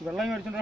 വെള്ളം മേടിച്ചോണ്ട്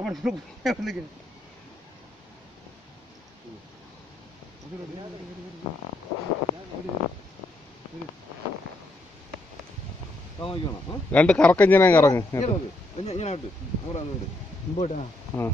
രണ്ട് കറക്കഞ്ചനെ കറങ്ങ് മുമ്പോട്ടാ ആ.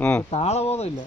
ആ. താളബോധമില്ല.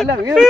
അല്ല വീട്